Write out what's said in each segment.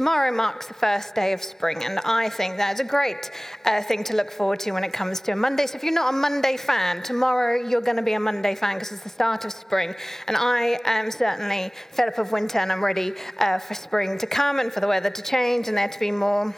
tomorrow marks the first day of spring, and I think that's a great uh, thing to look forward to when it comes to a Monday. So if you're not a Monday fan, tomorrow you're going to be a Monday fan because it's the start of spring. And I am certainly fed up of winter and I'm ready uh, for spring to come and for the weather to change and there to be more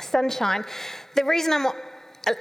sunshine. The reason I'm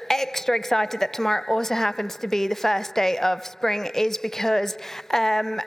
extra excited that tomorrow also happens to be the first day of spring is because um,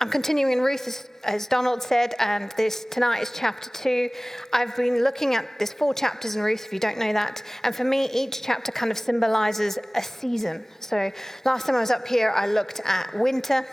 I'm continuing in Ruth, as, as, Donald said, and this tonight is chapter two. I've been looking at there's four chapters in Ruth, if you don't know that, and for me, each chapter kind of symbolizes a season. So last time I was up here, I looked at winter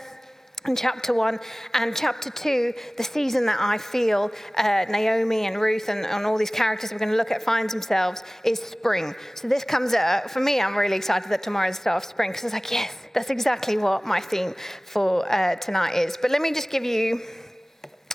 in chapter one and chapter two, the season that I feel uh, Naomi and Ruth and, and, all these characters we're going to look at finds themselves is spring. So this comes out, for me, I'm really excited that tomorrow's the start of spring because it's like, yes, that's exactly what my theme for uh, tonight is. But let me just give you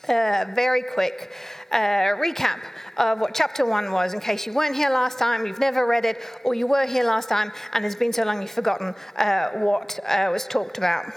a very quick uh, recap of what chapter one was in case you weren't here last time, you've never read it, or you were here last time and it's been so long you've forgotten uh, what uh, was talked about.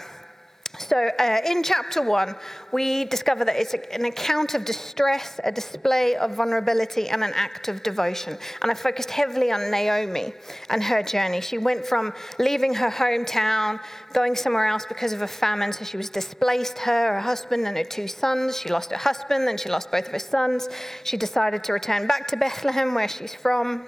So, uh, in chapter one, we discover that it's an account of distress, a display of vulnerability, and an act of devotion. And I focused heavily on Naomi and her journey. She went from leaving her hometown, going somewhere else because of a famine. So, she was displaced, her, her husband, and her two sons. She lost her husband, then she lost both of her sons. She decided to return back to Bethlehem, where she's from.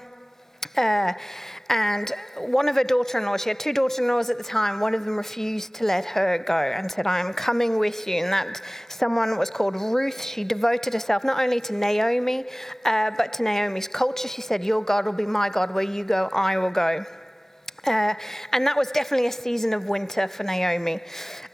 Uh, and one of her daughter in laws, she had two daughter in laws at the time, one of them refused to let her go and said, I am coming with you. And that someone was called Ruth. She devoted herself not only to Naomi, uh, but to Naomi's culture. She said, Your God will be my God. Where you go, I will go. Uh, and that was definitely a season of winter for Naomi.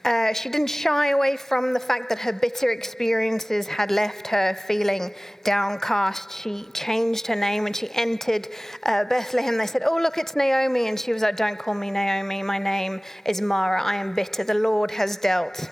Uh, she didn't shy away from the fact that her bitter experiences had left her feeling downcast. She changed her name when she entered uh, Bethlehem. They said, Oh, look, it's Naomi. And she was like, Don't call me Naomi. My name is Mara. I am bitter. The Lord has dealt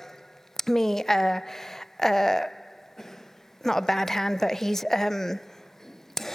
me, uh, uh not a bad hand, but he's. Um,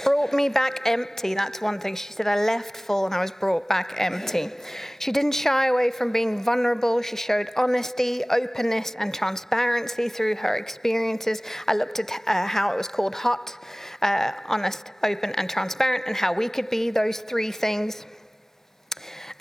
brought me back empty. That's one thing. She said, I left full and I was brought back empty. She didn't shy away from being vulnerable. She showed honesty, openness, and transparency through her experiences. I looked at uh, how it was called hot, uh, honest, open, and transparent, and how we could be those three things.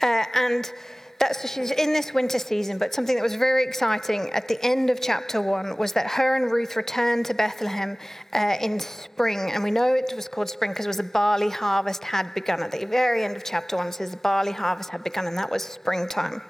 Uh, and that's so she's in this winter season, but something that was very exciting at the end of chapter one was that her and Ruth returned to Bethlehem uh, in spring. And we know it was called spring because it was the barley harvest had begun. At the very end of chapter one, it says the barley harvest had begun, and that was springtime.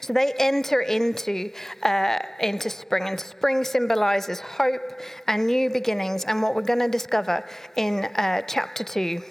So they enter into, uh, into spring, and spring symbolizes hope and new beginnings. And what we're going to discover in uh, chapter 2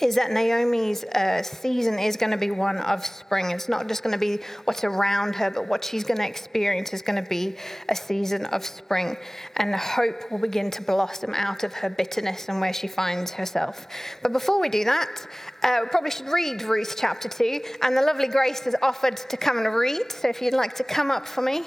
is that Naomi's uh, season is going to be one of spring. It's not just going to be what's around her, but what she's going to experience is going to be a season of spring. And hope will begin to blossom out of her bitterness and where she finds herself. But before we do that, uh, we probably should read Ruth chapter 2. And the lovely Grace has offered to come and read. So if you'd like to come up for me,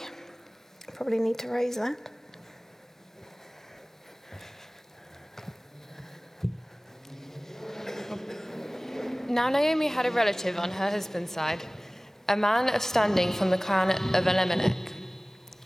probably need to raise that. Now Naomi had a relative on her husband's side, a man of standing from the clan of Elimelech,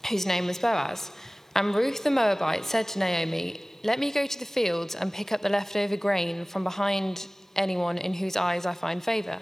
whose name was Boaz. And Ruth the Moabite said to Naomi, Let me go to the fields and pick up the leftover grain from behind anyone in whose eyes I find favor.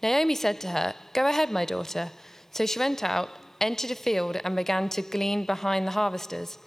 Naomi said to her, Go ahead, my daughter. So she went out, entered a field, and began to glean behind the harvesters.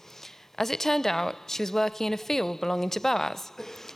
As it turned out, she was working in a field belonging to Boaz,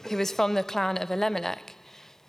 who was from the clan of Elimelech.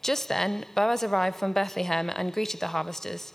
Just then, Boaz arrived from Bethlehem and greeted the harvesters.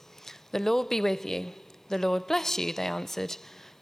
The Lord be with you. The Lord bless you, they answered.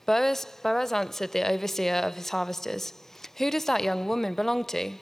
Boaz, Boaz answered the overseer of his harvesters, Who does that young woman belong to?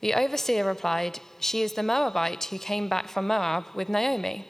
The overseer replied, She is the Moabite who came back from Moab with Naomi.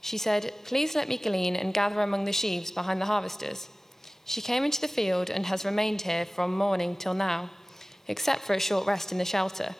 She said, Please let me glean and gather among the sheaves behind the harvesters. She came into the field and has remained here from morning till now, except for a short rest in the shelter.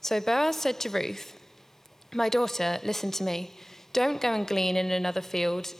So Boaz said to Ruth, my daughter, listen to me. Don't go and glean in another field,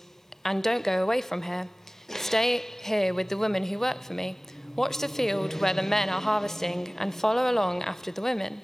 and don't go away from here. Stay here with the women who work for me. Watch the field where the men are harvesting, and follow along after the women.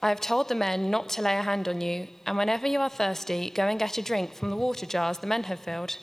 I have told the men not to lay a hand on you, and whenever you are thirsty, go and get a drink from the water jars the men have filled.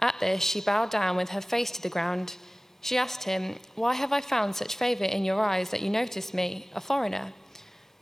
At this, she bowed down with her face to the ground. She asked him, Why have I found such favor in your eyes that you notice me, a foreigner?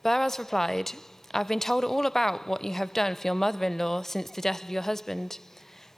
Boaz replied, I've been told all about what you have done for your mother in law since the death of your husband,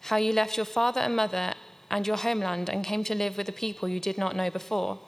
how you left your father and mother and your homeland and came to live with a people you did not know before.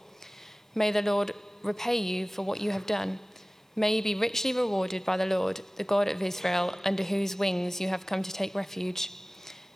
May the Lord repay you for what you have done. May you be richly rewarded by the Lord, the God of Israel, under whose wings you have come to take refuge.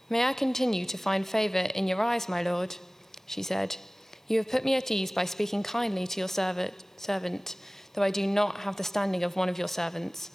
May I continue to find favor in your eyes, my Lord? She said, You have put me at ease by speaking kindly to your servant, though I do not have the standing of one of your servants.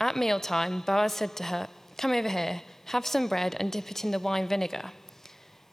At mealtime, Boaz said to her, Come over here, have some bread, and dip it in the wine vinegar.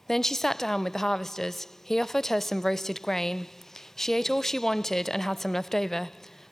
Then she sat down with the harvesters. He offered her some roasted grain. She ate all she wanted and had some left over.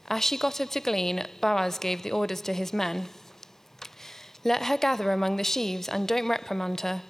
As she got up to glean, Boaz gave the orders to his men Let her gather among the sheaves, and don't reprimand her.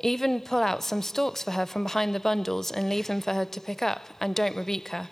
Even pull out some stalks for her from behind the bundles and leave them for her to pick up, and don't rebuke her.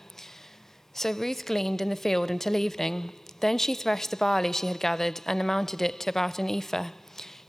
So Ruth gleaned in the field until evening. Then she threshed the barley she had gathered and amounted it to about an ephah.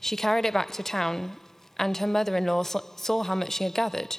She carried it back to town, and her mother in law saw how much she had gathered.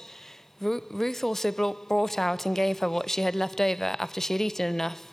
Ruth also brought out and gave her what she had left over after she had eaten enough.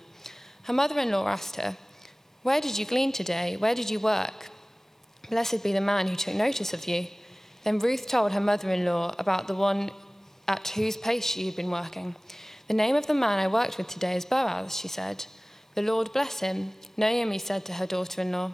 Her mother in law asked her, Where did you glean today? Where did you work? Blessed be the man who took notice of you. Then Ruth told her mother in law about the one at whose place she had been working. The name of the man I worked with today is Boaz, she said. The Lord bless him, Naomi said to her daughter in law.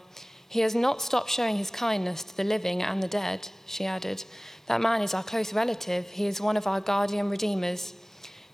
He has not stopped showing his kindness to the living and the dead, she added. That man is our close relative. He is one of our guardian redeemers.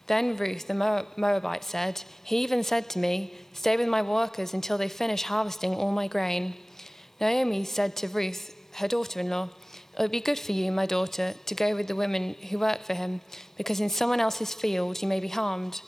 Then Ruth, the Moabite, said, He even said to me, Stay with my workers until they finish harvesting all my grain. Naomi said to Ruth, her daughter in law, It would be good for you, my daughter, to go with the women who work for him, because in someone else's field you may be harmed.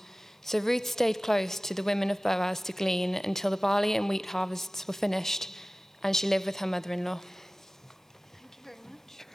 So Ruth stayed close to the women of Boaz to glean until the barley and wheat harvests were finished and she lived with her mother in law. Thank you very much.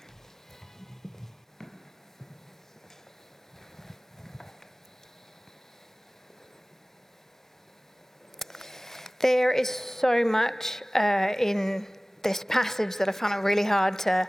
There is so much uh, in this passage that I found it really hard to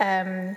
um,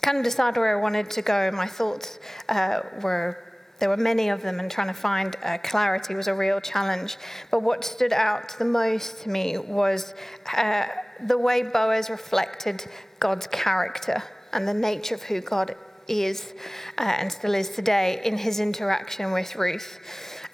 kind of decide where I wanted to go. My thoughts uh, were there were many of them, and trying to find uh, clarity was a real challenge. But what stood out the most to me was uh, the way Boaz reflected God's character and the nature of who God is uh, and still is today in his interaction with Ruth.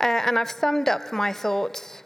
Uh, and I've summed up my thoughts,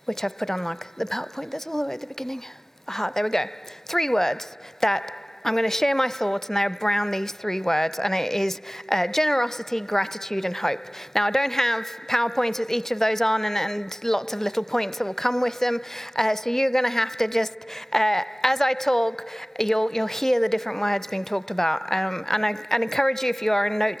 which I've put on like the PowerPoint that's all the way at the beginning. Aha, there we go. Three words that I'm going to share my thoughts, and they're around these three words, and it is uh, generosity, gratitude, and hope. Now, I don't have PowerPoints with each of those on and, and lots of little points that will come with them, uh, so you're going to have to just, uh, as I talk, you'll, you'll hear the different words being talked about. Um, and I encourage you, if you are a note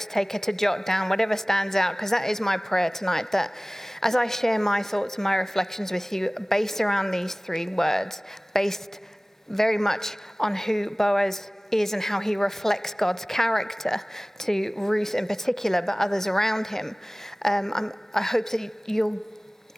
taker, to jot down whatever stands out, because that is my prayer tonight, that as I share my thoughts and my reflections with you, based around these three words, based very much on who Boaz is and how he reflects God's character to Ruth in particular, but others around him. Um, i hope that you'll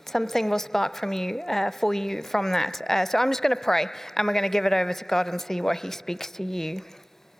something will spark from you uh, for you from that. Uh, so I'm just going to pray, and we're going to give it over to God and see what He speaks to you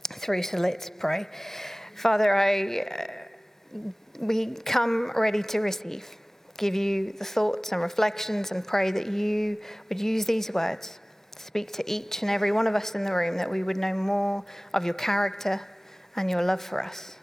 through. So let's pray, Father. I uh, we come ready to receive, give you the thoughts and reflections, and pray that you would use these words speak to each and every one of us in the room that we would know more of your character and your love for us.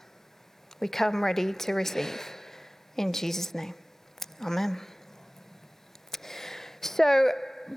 We come ready to receive. In Jesus' name. Amen. So,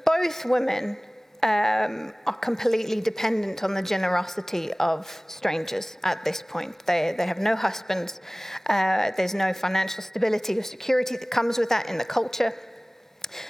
both women um, are completely dependent on the generosity of strangers at this point. They, they have no husbands, uh, there's no financial stability or security that comes with that in the culture.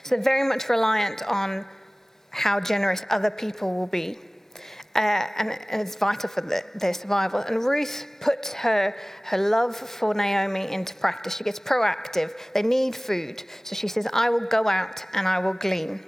So, they're very much reliant on how generous other people will be. Uh, and, and, it's vital for the, their survival. And Ruth puts her, her love for Naomi into practice. She gets proactive. They need food. So she says, I will go out and I will glean.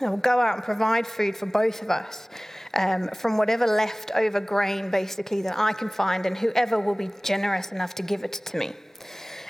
I will go out and provide food for both of us um, from whatever leftover grain, basically, that I can find, and whoever will be generous enough to give it to me.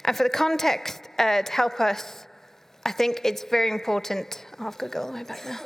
And for the context uh, to help us, I think it's very important. Oh, I've got to go all the way back now.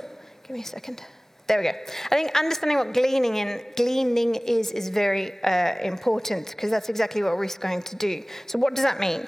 Give me a second. There we go. I think understanding what gleaning in gleaning is is very uh, important because that's exactly what Ruth's going to do. So what does that mean?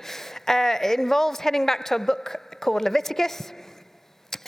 Uh, it involves heading back to a book called Leviticus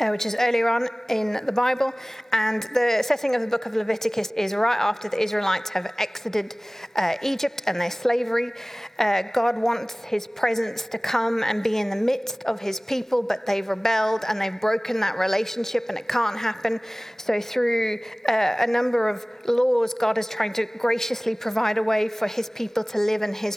uh, which is earlier on in the Bible. And the setting of the book of Leviticus is right after the Israelites have exited uh, Egypt and their slavery. Uh, God wants his presence to come and be in the midst of his people, but they've rebelled and they've broken that relationship, and it can't happen. So, through uh, a number of laws, God is trying to graciously provide a way for his people to live in his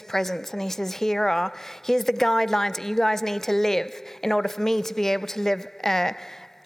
presence. And he says, Here are, here's the guidelines that you guys need to live in order for me to be able to live uh,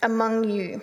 among you.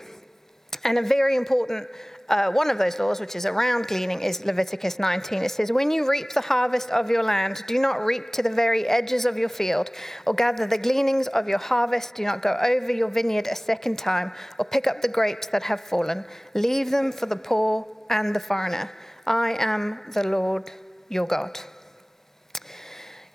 And a very important uh, one of those laws, which is around gleaning, is Leviticus 19. It says, When you reap the harvest of your land, do not reap to the very edges of your field, or gather the gleanings of your harvest. Do not go over your vineyard a second time, or pick up the grapes that have fallen. Leave them for the poor and the foreigner. I am the Lord your God.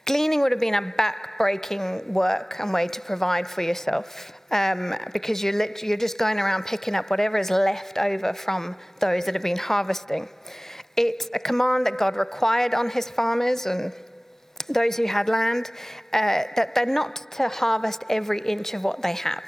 Gleaning would have been a back-breaking work and way to provide for yourself um, because you're, lit- you're just going around picking up whatever is left over from those that have been harvesting. It's a command that God required on his farmers and those who had land uh, that they're not to harvest every inch of what they have.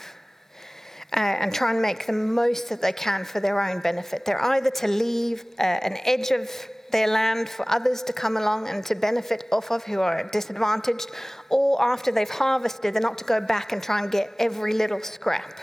Uh, and try and make the most that they can for their own benefit. They're either to leave uh, an edge of their land for others to come along and to benefit off of who are disadvantaged, or after they've harvested, they're not to go back and try and get every little scrap.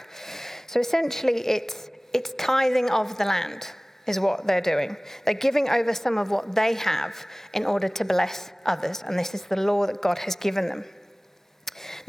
So essentially, it's, it's tithing of the land is what they're doing. They're giving over some of what they have in order to bless others, and this is the law that God has given them.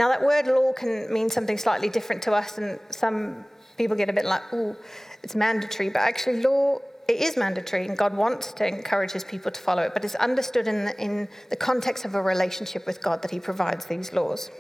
Now, that word law can mean something slightly different to us, and some people get a bit like, oh, it's mandatory, but actually, law it is mandatory, and God wants to encourage his people to follow it, but it's understood in the, in the context of a relationship with God that he provides these laws.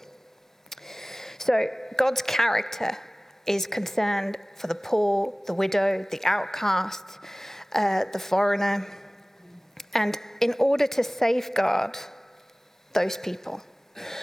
So, God's character is concerned for the poor, the widow, the outcast, uh, the foreigner. And in order to safeguard those people,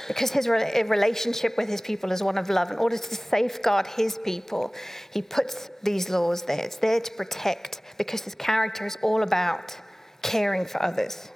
because his relationship with his people is one of love, in order to safeguard his people, he puts these laws there. It's there to protect because his character is all about caring for others.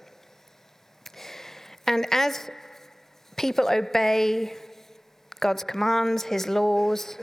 And as people obey God's commands, his laws,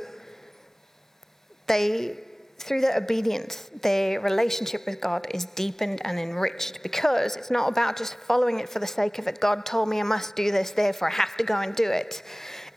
they through their obedience, their relationship with God is deepened and enriched because it's not about just following it for the sake of it. God told me I must do this, therefore I have to go and do it.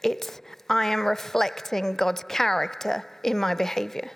It's I am reflecting God's character in my behavior.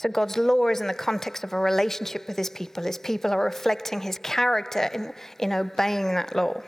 So God's law is in the context of a relationship with his people. His people are reflecting his character in, in obeying that law.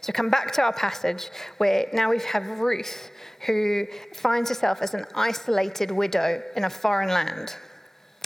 So come back to our passage where now we have Ruth who finds herself as an isolated widow in a foreign land.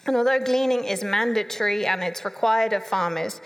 And although gleaning is mandatory and it's required of farmers,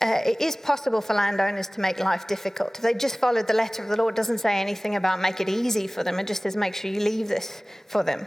uh, it is possible for landowners to make life difficult. If they just followed the letter of the law, it doesn't say anything about make it easy for them. It just says make sure you leave this for them.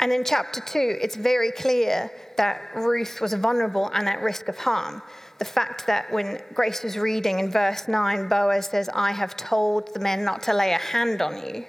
And in chapter two, it's very clear that Ruth was vulnerable and at risk of harm the fact that when Grace was reading in verse 9, Boaz says, I have told the men not to lay a hand on you.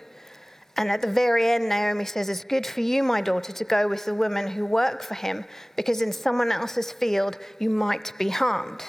And at the very end, Naomi says, It's good for you, my daughter, to go with the women who work for him, because in someone else's field you might be harmed.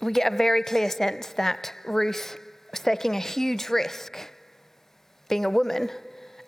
We get a very clear sense that Ruth was taking a huge risk being a woman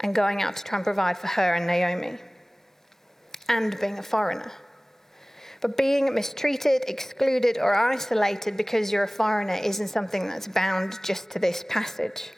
and going out to try and provide for her and Naomi, and being a foreigner. But being mistreated, excluded, or isolated because you're a foreigner isn't something that's bound just to this passage.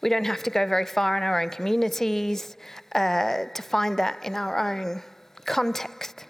We don't have to go very far in our own communities uh, to find that in our own context.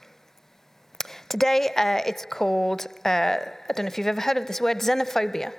Today, uh, it's called, uh, I don't know if you've ever heard of this word, xenophobia.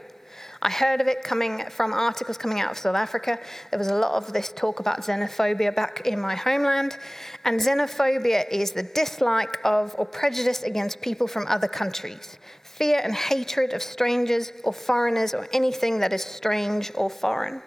I heard of it coming from articles coming out of South Africa. There was a lot of this talk about xenophobia back in my homeland. And xenophobia is the dislike of or prejudice against people from other countries, fear and hatred of strangers or foreigners or anything that is strange or foreign.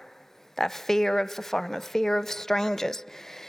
That fear of the foreigner, fear of strangers,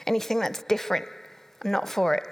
anything that's different. I'm not for it.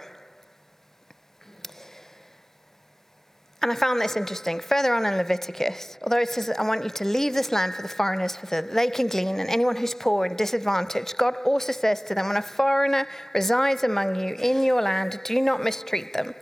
And I found this interesting. Further on in Leviticus, although it says, I want you to leave this land for the foreigners, for that they can glean, and anyone who's poor and disadvantaged, God also says to them, When a foreigner resides among you in your land, do not mistreat them.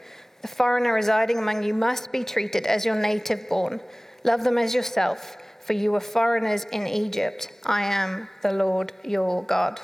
The foreigner residing among you must be treated as your native born. Love them as yourself, for you were foreigners in Egypt. I am the Lord your God.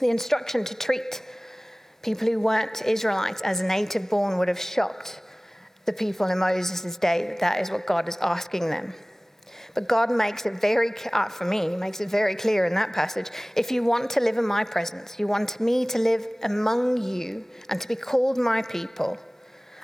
The instruction to treat people who weren't Israelites as native born would have shocked the people in Moses' day that that is what God is asking them. But God makes it very, uh, for me, makes it very clear in that passage. If you want to live in my presence, you want me to live among you and to be called my people,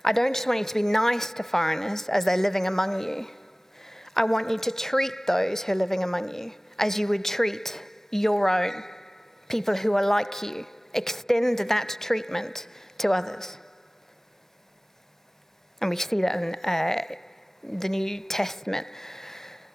I don't just want you to be nice to foreigners as they're living among you. I want you to treat those who are living among you as you would treat your own, people who are like you. Extend that treatment to others. And we see that in uh, the New Testament.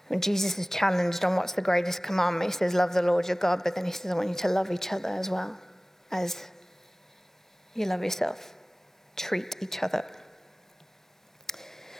When Jesus is challenged on what's the greatest commandment, he says, Love the Lord your God, but then he says, I want you to love each other as well as you love yourself. Treat each other.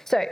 So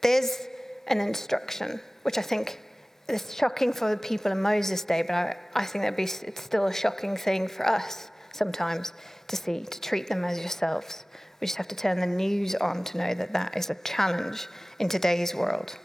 there's an instruction, which I think is shocking for the people in Moses' day, but I, I think that'd be, it's still a shocking thing for us sometimes to see, to treat them as yourselves. We just have to turn the news on to know that that is a challenge in today's world.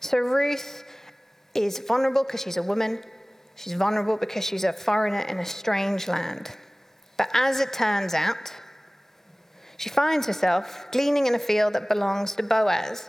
So Ruth is vulnerable because she's a woman. She's vulnerable because she's a foreigner in a strange land. But as it turns out, she finds herself gleaning in a field that belongs to Boaz.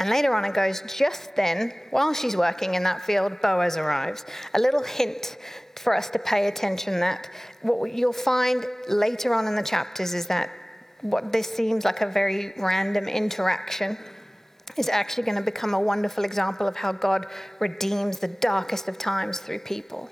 And later on, it goes, just then, while she's working in that field, Boaz arrives. A little hint for us to pay attention that what you'll find later on in the chapters is that what this seems like a very random interaction is actually going to become a wonderful example of how God redeems the darkest of times through people.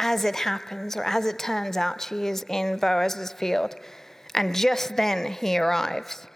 As it happens, or as it turns out, she is in Boaz's field, and just then he arrives.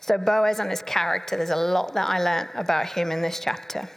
So, Boaz and his character, there's a lot that I learned about him in this chapter.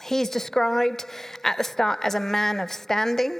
He's described at the start as a man of standing,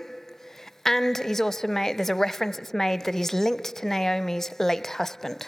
and he's also made, there's a reference that's made that he's linked to Naomi's late husband.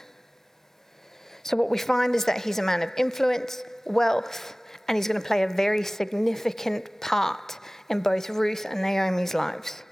So, what we find is that he's a man of influence, wealth, and he's going to play a very significant part in both Ruth and Naomi's lives.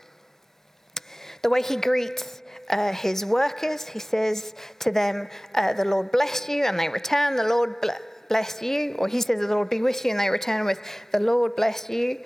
The way he greets uh, his workers, he says to them, uh, The Lord bless you, and they return, The Lord bless bless you, or he says, The Lord be with you, and they return with, The Lord bless you.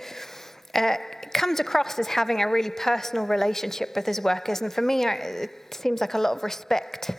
Uh, comes across as having a really personal relationship with his workers. And for me, it seems like a lot of respect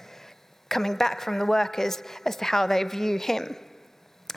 coming back from the workers as to how they view him.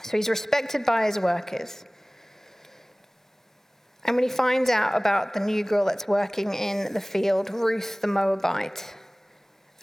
So he's respected by his workers. And when he finds out about the new girl that's working in the field, Ruth the Moabite,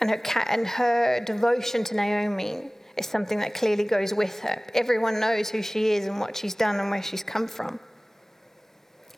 and her, and her devotion to Naomi, is something that clearly goes with her. Everyone knows who she is and what she's done and where she's come from.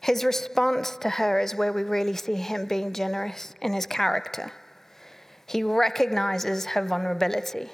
His response to her is where we really see him being generous in his character. He recognizes her vulnerability.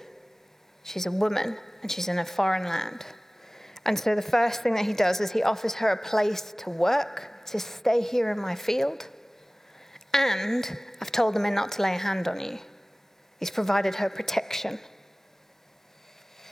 She's a woman and she's in a foreign land. And so the first thing that he does is he offers her a place to work, says, Stay here in my field. And I've told the men not to lay a hand on you. He's provided her protection.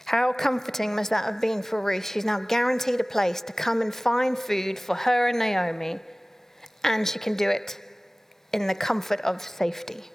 How comforting must that have been for Ruth? She's now guaranteed a place to come and find food for her and Naomi, and she can do it in the comfort of safety.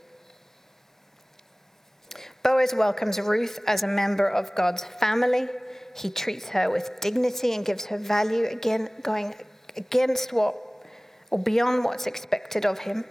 Boaz welcomes Ruth as a member of God's family. He treats her with dignity and gives her value, again, going against what or beyond what's expected of him.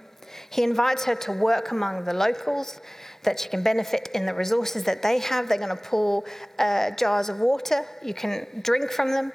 He invites her to work among the locals that she can benefit in the resources that they have. They're going to pour uh, jars of water. You can drink from them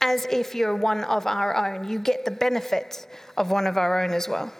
as if you're one of our own. You get the benefits of one of our own as well.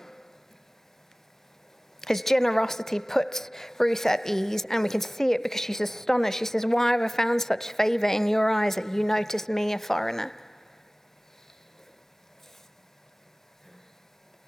His generosity puts Ruth at ease, and we can see it because she's astonished. She says, Why have I found such favor in your eyes that you notice me, a foreigner?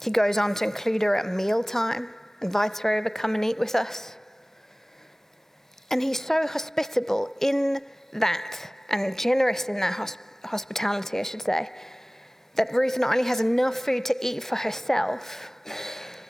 He goes on to include her at mealtime invites her over, come and eat with us. And he's so hospitable in that and generous in that hosp- hospitality, I should say, that Ruth not only has enough food to eat for herself,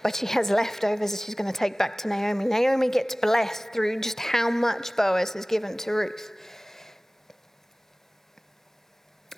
but she has leftovers that she's going to take back to Naomi. Naomi gets blessed through just how much Boaz has given to Ruth.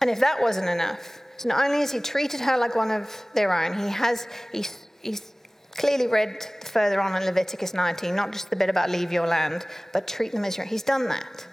And if that wasn't enough, so not only has he treated her like one of their own, he has he's, he's clearly read further on in Leviticus 19, not just the bit about leave your land, but treat them as your own. He's done that.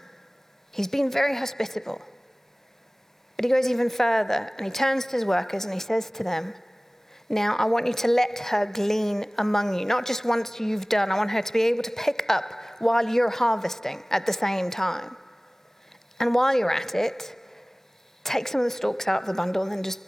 He's been very hospitable. But he goes even further and he turns to his workers and he says to them, Now I want you to let her glean among you, not just once you've done. I want her to be able to pick up while you're harvesting at the same time. And while you're at it, take some of the stalks out of the bundle and then just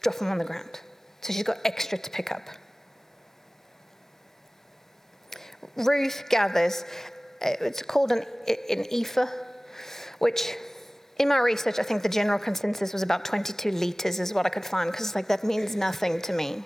drop them on the ground. So she's got extra to pick up. Ruth gathers, it's called an, an ephah, which in my research, I think the general consensus was about 22 litres, is what I could find, because like that means nothing to me.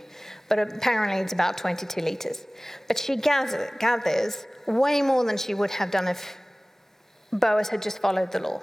But apparently it's about 22 litres. But she gather, gathers way more than she would have done if Boaz had just followed the law.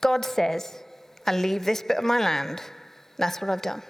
God says, I leave this bit of my land. That's what I've done.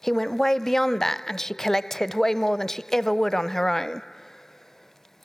He went way beyond that, and she collected way more than she ever would on her own.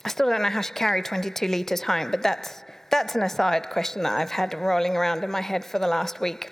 I still don't know how she carried 22 litres home, but that's that's an aside question that I've had rolling around in my head for the last week.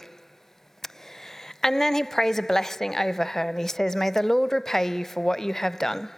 And then he prays a blessing over her and he says, May the Lord repay you for what you have done.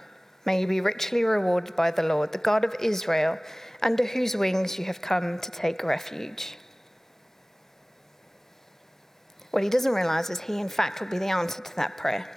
May you be richly rewarded by the Lord, the God of Israel, under whose wings you have come to take refuge. What he doesn't realize is he, in fact, will be the answer to that prayer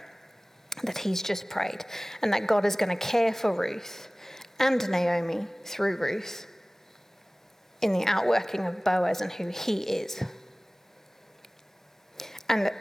that he's just prayed, and that God is going to care for Ruth and Naomi through Ruth in the outworking of Boaz and who he is. And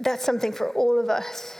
that's something for all of us.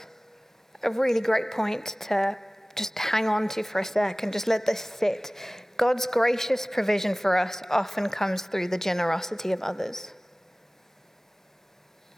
A really great point to just hang on to for a sec and just let this sit. God's gracious provision for us often comes through the generosity of others.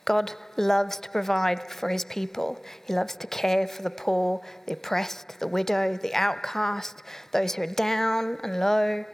God loves to provide for his people. He loves to care for the poor, the oppressed, the widow, the outcast, those who are down and low.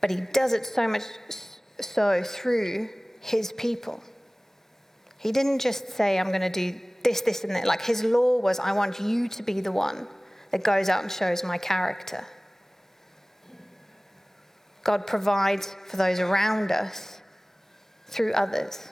But he does it so much so through his people. He didn't just say, I'm going to do this, this, and that. Like his law was, I want you to be the one that goes out and shows my character. God provides for those around us through others,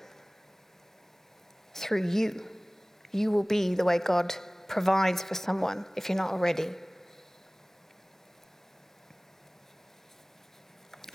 through you. You will be the way God provides for someone if you're not already.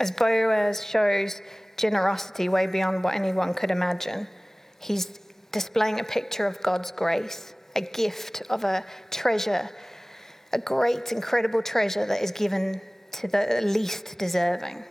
As Boaz shows generosity way beyond what anyone could imagine, he's displaying a picture of God's grace, a gift of a treasure, a great, incredible treasure that is given to the least deserving.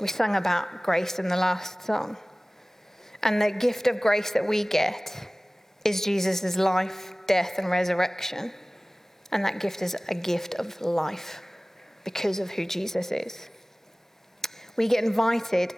We sung about grace in the last song. And the gift of grace that we get is Jesus' life, death, and resurrection. And that gift is a gift of life because of who Jesus is we get invited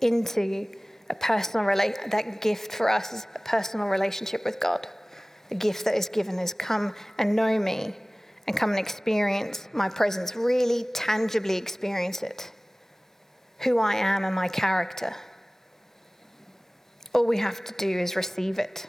into a personal relate that gift for us is a personal relationship with God. The gift that is given is come and know me and come and experience my presence, really tangibly experience it. Who I am and my character. All we have to do is receive it.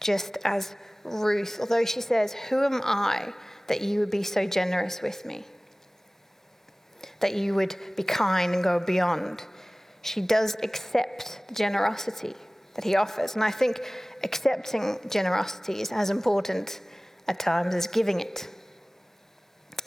Just as Ruth, although she says, Who am I that you would be so generous with me? That you would be kind and go beyond. She does accept the generosity that he offers. And I think accepting generosity is as important at times as giving it.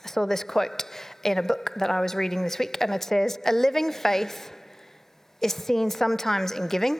I saw this quote in a book that I was reading this week, and it says, A living faith is seen sometimes in giving,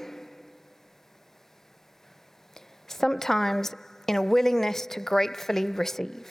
sometimes in a willingness to gratefully receive.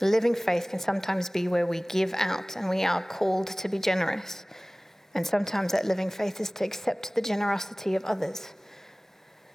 Living faith can sometimes be where we give out and we are called to be generous. And sometimes that living faith is to accept the generosity of others.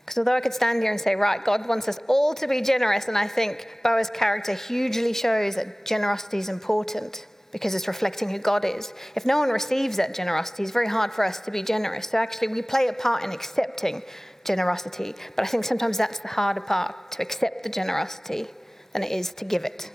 Because although I could stand here and say, right, God wants us all to be generous, and I think Boaz's character hugely shows that generosity is important because it's reflecting who God is. If no one receives that generosity, it's very hard for us to be generous. So actually, we play a part in accepting generosity. But I think sometimes that's the harder part to accept the generosity than it is to give it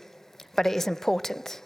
but it is important.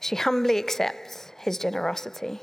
She humbly accepts his generosity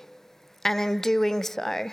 And in doing so,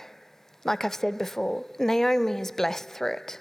like I've said before, Naomi is blessed through it.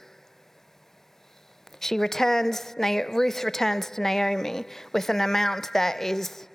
She returns, Ruth returns to Naomi with an amount that is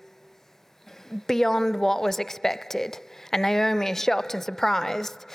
beyond what was expected. And Naomi is shocked and surprised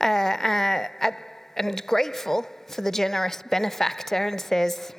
uh, uh, and grateful for the generous benefactor and says,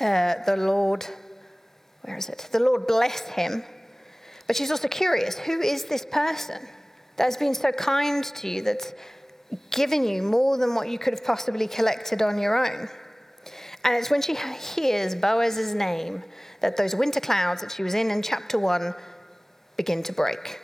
uh, The Lord, where is it? The Lord bless him. But she's also curious who is this person that has been so kind to you, that's given you more than what you could have possibly collected on your own? And it's when she hears Boaz's name that those winter clouds that she was in in chapter one begin to break.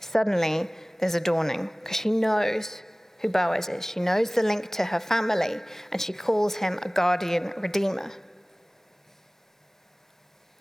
Suddenly, there's a dawning because she knows who Boaz is. She knows the link to her family, and she calls him a guardian redeemer.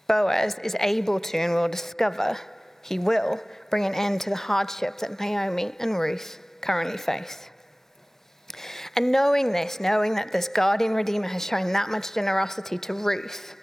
Boaz is able to, and will discover, he will bring an end to the hardship that Naomi and Ruth currently face. And knowing this, knowing that this guardian redeemer has shown that much generosity to Ruth,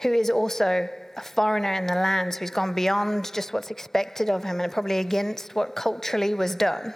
who is also a foreigner in the land, so he's gone beyond just what's expected of him and probably against what culturally was done,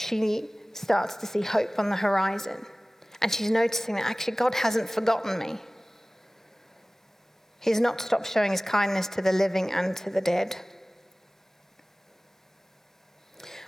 she starts to see hope on the horizon. And she's noticing that actually God hasn't forgotten me. He's not stopped showing his kindness to the living and to the dead.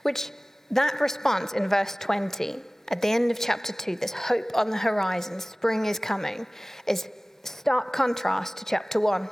Which that response in verse 20, at the end of chapter 2, this hope on the horizon, spring is coming, is stark contrast to chapter 1,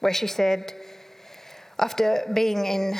where she said, after being in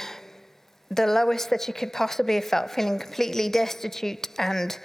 the lowest that she could possibly have felt, feeling completely destitute and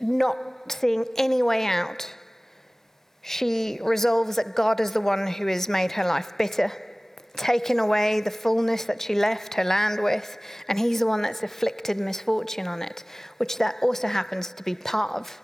not seeing any way out, she resolves that God is the one who has made her life bitter taken away the fullness that she left her land with, and he's the one that's afflicted misfortune on it, which that also happens to be part of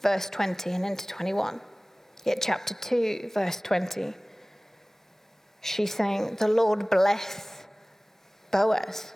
verse 20 and into 21. Yet, chapter 2, verse 20, she's saying, The Lord bless Boaz.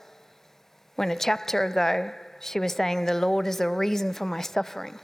When a chapter ago, she was saying, The Lord is the reason for my suffering.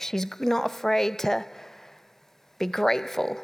She's not afraid to be grateful.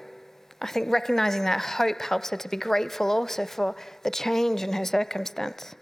I think recognizing that hope helps her to be grateful also for the change in her circumstance.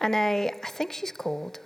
And a, I think she's called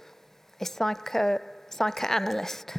a psycho, psychoanalyst.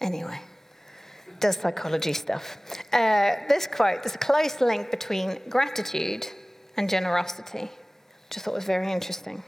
Anyway, does psychology stuff. Uh, this quote, there's a close link between gratitude and generosity, which I thought was very interesting.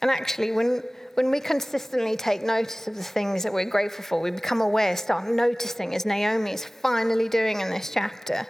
And actually, when when we consistently take notice of the things that we're grateful for, we become aware, start noticing, as Naomi is finally doing in this chapter,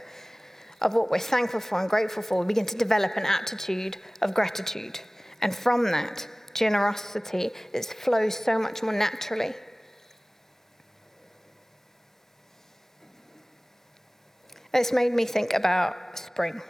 of what we're thankful for and grateful for, we begin to develop an attitude of gratitude. And from that, generosity it flows so much more naturally. It's made me think about spring.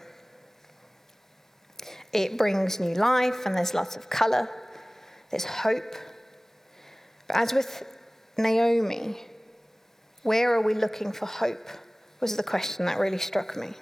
It brings new life, and there's lots of colour, there's hope. But as with Naomi, where are we looking for hope? Was the question that really struck me.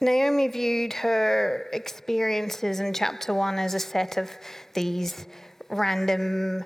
Naomi viewed her experiences in chapter one as a set of these random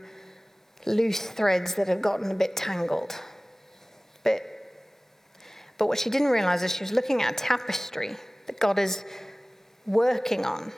loose threads that have gotten a bit tangled. But, but what she didn't realize is she was looking at a tapestry that God is working on.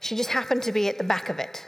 She just happened to be at the back of it.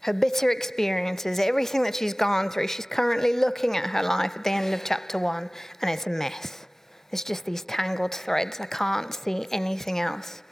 Her bitter experiences, everything that she's gone through, she's currently looking at her life at the end of chapter one, and it's a mess. It's just these tangled threads. I can't see anything else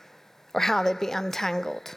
or how they'd be untangled.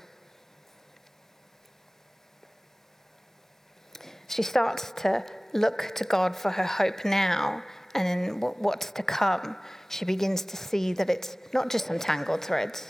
She starts to look to God for her hope now and in what's to come, she begins to see that it's not just some tangled threads,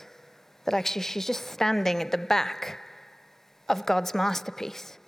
that actually she's just standing at the back of God's masterpiece.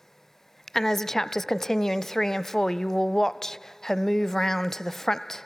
And as the chapters continue in three and four, you will watch her move round to the front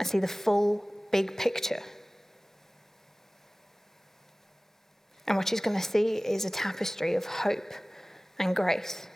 and see the full big picture. And what she's going to see is a tapestry of hope and grace.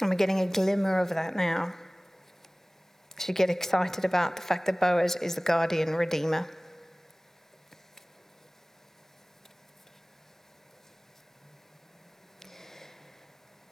And we're getting a glimmer of that now. Should get excited about the fact that Boaz is the guardian redeemer.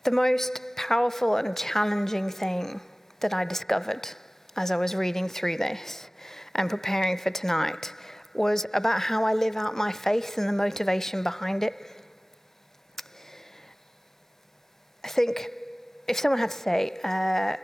The most powerful and challenging thing that I discovered as I was reading through this and preparing for tonight was about how I live out my faith and the motivation behind it. I think if someone had to say, uh,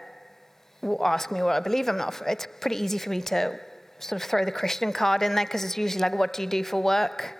ask me what I believe, I'm not, it's pretty easy for me to sort of throw the Christian card in there because it's usually like, what do you do for work?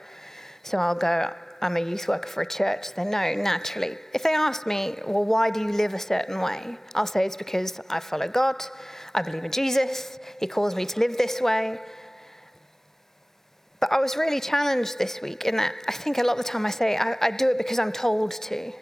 So I'll go, I'm a youth worker for a church. Then no, naturally. If they ask me, well, why do you live a certain way? I'll say it's because I follow God, I believe in Jesus, He calls me to live this way. But I was really challenged this week in that I think a lot of the time I say I, I do it because I'm told to.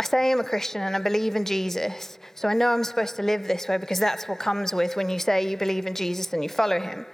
I say I'm a Christian and I believe in Jesus, so I know I'm supposed to live this way because that's what comes with when you say you believe in Jesus and you follow him.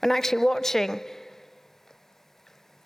When actually watching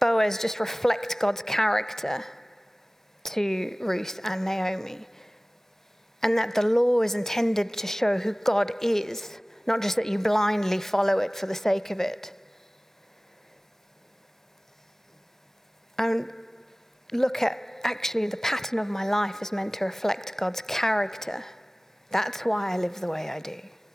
Boaz just reflect God's character to Ruth and Naomi, and that the law is intended to show who God is, not just that you blindly follow it for the sake of it. And look at actually the pattern of my life is meant to reflect God's character. That's why I live the way I do.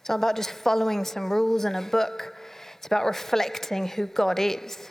It's not about just following some rules in a book, it's about reflecting who God is.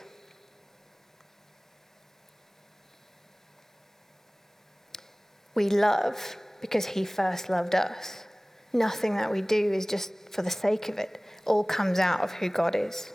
We love because He first loved us. Nothing that we do is just for the sake of it, all comes out of who God is.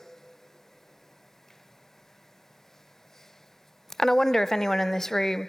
And I wonder if anyone in this room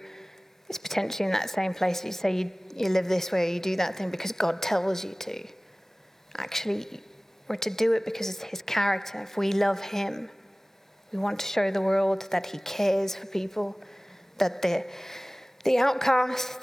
is potentially in that same place. You say you, you live this way, or you do that thing because God tells you to. Actually, we're to do it because it's His character. If we love Him, we want to show the world that He cares for people, that the, the outcast,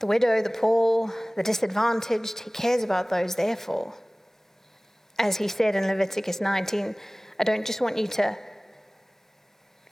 the widow, the poor, the disadvantaged, He cares about those, therefore. As He said in Leviticus 19, I don't just want you to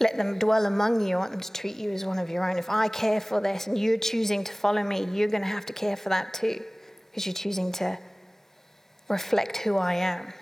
let them dwell among you. I want them to treat you as one of your own. If I care for this and you're choosing to follow me, you're going to have to care for that too, because you're choosing to reflect who I am.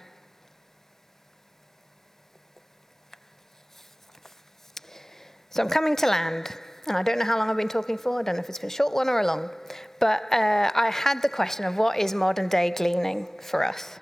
So I'm coming to land, and I don't know how long I've been talking for. I don't know if it's been a short one or a long. But uh, I had the question of what is modern day gleaning for us?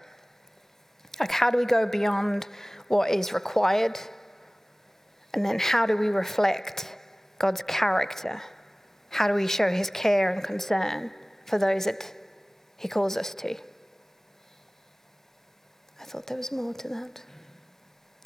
Like, how do we go beyond what is required and then how do we reflect God's character? How do we show his care and concern for those that he calls us to? I thought there was more to that.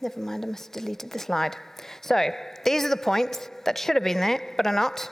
Never mind, I must have deleted the slide. So, these are the points that should have been there, but are not.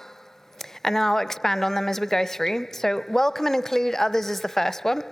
And then I'll expand on them as we go through. So, welcome and include others is the first one.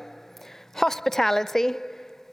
Hospitality,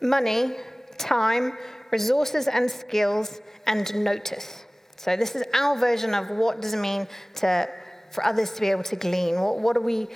money, time, resources and skills, and notice. So this is our version of what does it mean to, for others to be able to glean. What, what are we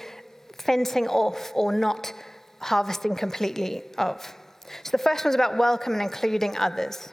fencing off or not harvesting completely of? So the first one's about welcome and including others.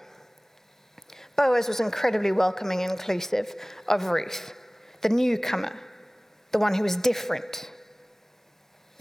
Boaz was incredibly welcoming and inclusive of Ruth, the newcomer, the one who was different,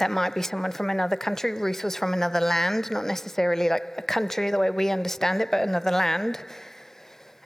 that might be someone from another country. Ruth was from another land, not necessarily like a country the way we understand it, but another land.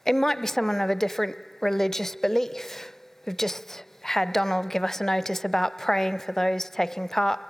It might be someone of a different religious belief. We've just had Donald give us a notice about praying for those taking part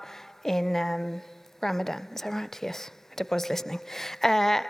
in um, Ramadan. Is that right? Yes, I was listening. Uh,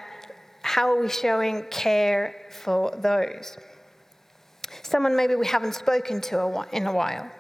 how are we showing care for those? Someone maybe we haven't spoken to in a while.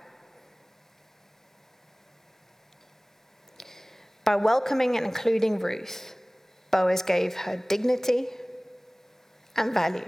By welcoming and including Ruth, Boaz gave her dignity and value.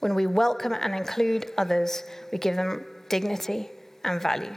When we welcome and include others, we give them dignity and value.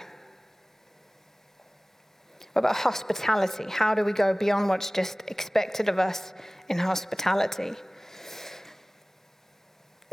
What about hospitality? How do we go beyond what's just expected of us in hospitality?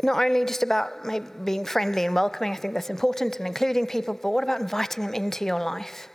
Not only just about maybe being friendly and welcoming, I think that's important, and including people, but what about inviting them into your life?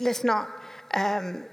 Let's not um,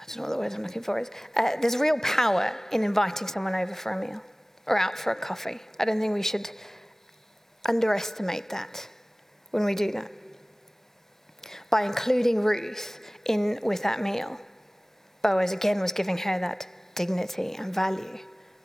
I don't know what the word I'm looking for is. Uh, there's real power in inviting someone over for a meal or out for a coffee. I don't think we should underestimate that when we do that. By including Ruth in with that meal, Boaz again was giving her that dignity and value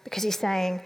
because he's saying,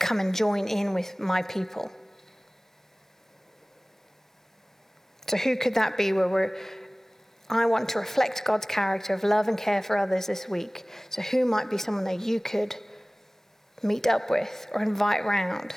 Come and join in with my people. So, who could that be where we're, I want to reflect God's character of love and care for others this week? So, who might be someone that you could meet up with or invite round?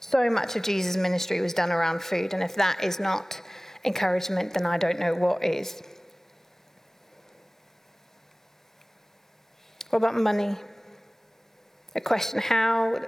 So much of Jesus' ministry was done around food, and if that is not encouragement, then I don't know what is. What about money? A question how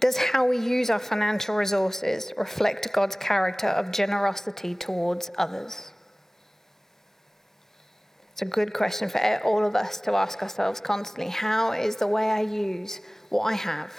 does how we use our financial resources reflect God's character of generosity towards others? It's a good question for all of us to ask ourselves constantly. How is the way I use what I have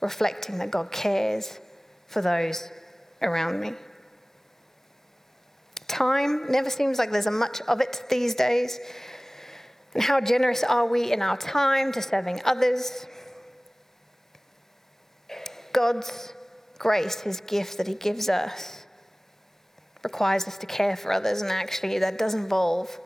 reflecting that God cares for those around me? Time never seems like there's a much of it these days. And how generous are we in our time to serving others? God's grace, his gift that he gives us, requires us to care for others, and actually, that does involve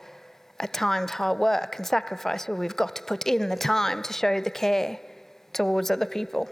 at times hard work and sacrifice where we've got to put in the time to show the care towards other people.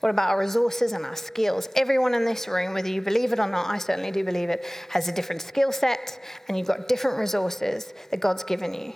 What about our resources and our skills? Everyone in this room, whether you believe it or not, I certainly do believe it, has a different skill set and you've got different resources that God's given you.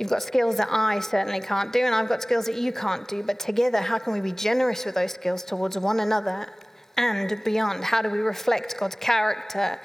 You've got skills that I certainly can't do, and I've got skills that you can't do. But together, how can we be generous with those skills towards one another and beyond? How do we reflect God's character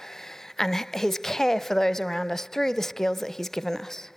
and his care for those around us through the skills that he's given us?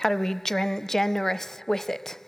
How do we be generous with it?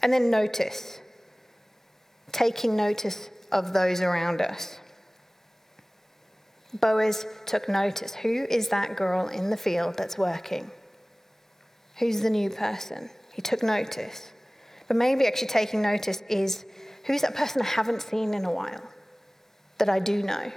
And then notice, taking notice of those around us. Boaz took notice. Who is that girl in the field that's working? Who's the new person? He took notice. But maybe actually taking notice is who's that person I haven't seen in a while that I do know?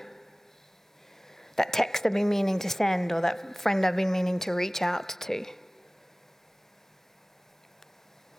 That text I've been meaning to send or that friend I've been meaning to reach out to?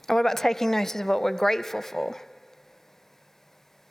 Or what about taking notice of what we're grateful for?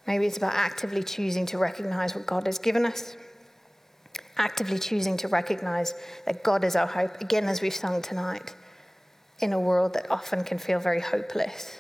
Maybe it's about actively choosing to recognize what God has given us, actively choosing to recognize that God is our hope, again, as we've sung tonight, in a world that often can feel very hopeless.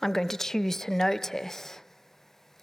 I'm going to choose to notice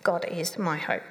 God is my hope.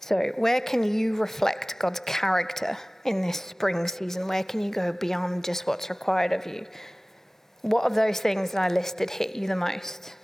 So, where can you reflect God's character in this spring season? Where can you go beyond just what's required of you? What of those things that I listed hit you the most?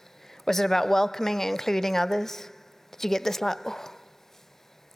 Was it about welcoming and including others? Did you get this like, oh,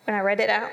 when I read it out?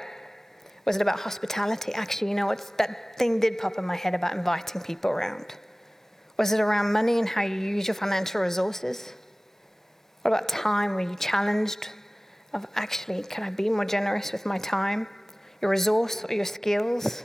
Was it about hospitality? Actually, you know what? That thing did pop in my head about inviting people around. Was it around money and how you use your financial resources? What about time? Were you challenged of actually, can I be more generous with my time, your resource, or your skills?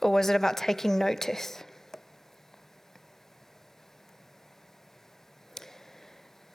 Or was it about taking notice?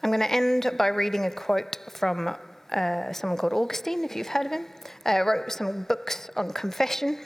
I'm going to end by reading a quote from uh, someone called Augustine, if you've heard of him. Uh, wrote some books on confession,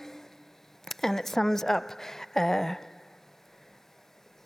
and it sums up uh,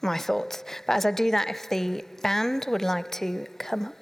my thoughts. But as I do that, if the band would like to come up.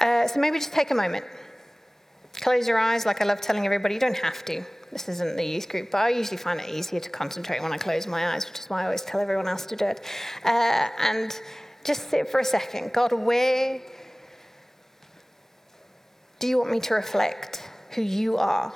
Uh, so maybe just take a moment. Close your eyes, like I love telling everybody, you don't have to. This isn't the youth group, but I usually find it easier to concentrate when I close my eyes, which is why I always tell everyone else to do it. Uh, and just sit for a second. God, where do you want me to reflect who you are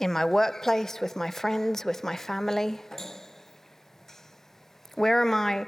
in my workplace, with my friends, with my family? Where am I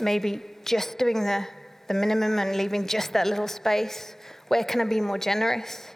maybe just doing the the minimum and leaving just that little space? Where can I be more generous?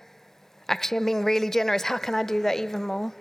Actually, I'm being really generous. How can I do that even more?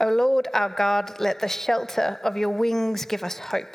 O Lord our God, let the shelter of your wings give us hope.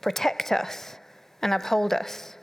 Protect us and uphold us.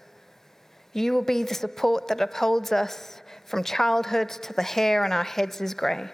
You will be the support that upholds us from childhood to the hair on our heads is grey.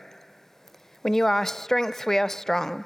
When you are our strength, we are strong.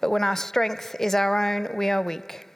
But when our strength is our own, we are weak.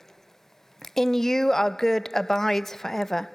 In you, our good abides forever.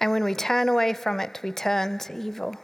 And when we turn away from it, we turn to evil.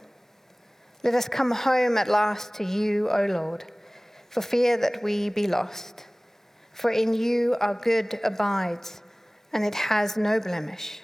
Let us come home at last to you, O Lord, for fear that we be lost. For in you our good abides, and it has no blemish,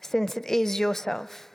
since it is yourself.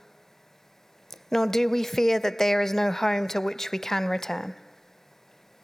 nor do we fear that there is no home to which we can return.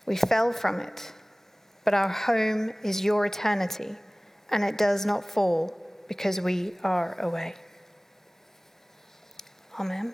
We fell from it, but our home is your eternity, and it does not fall because we are away. Amen.